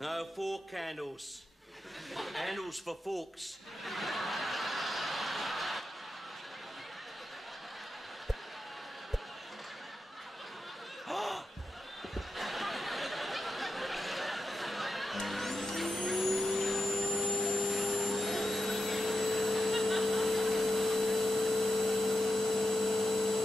No, fork candles. Handles for forks.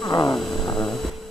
Oh.